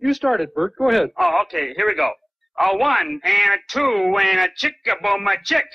You started, Bert. Go ahead. Oh, okay. Here we go. A one and a two and a chick about my chick.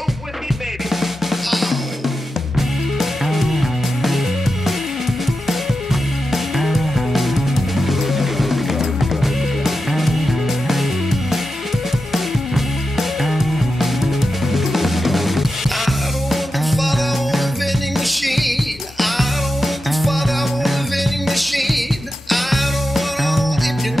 if you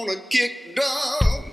wanna kick down.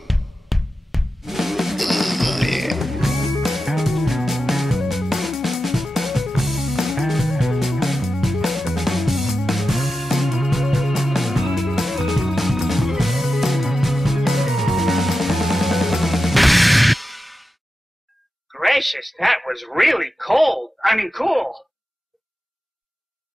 Gracious, that was really cold. I mean, cool.